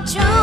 맞춰.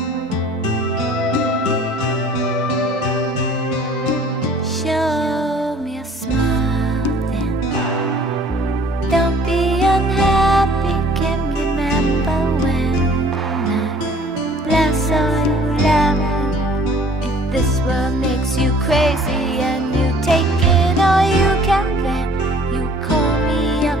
you crazy and you take it all you can then you call me up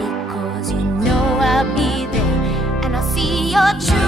because you know I'll be there. And I'll see your truth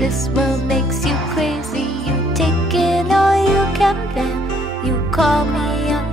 This world makes you crazy. You take in all you can bear. You call me up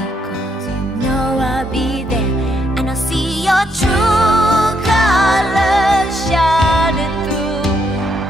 because you know I'll be there and I'll see your true colors shining through.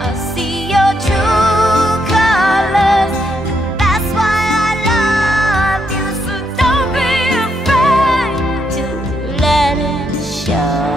I'll see your true. Show.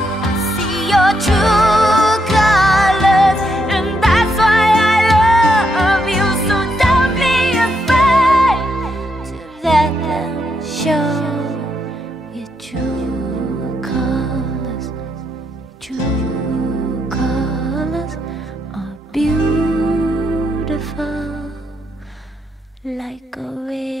like a wave.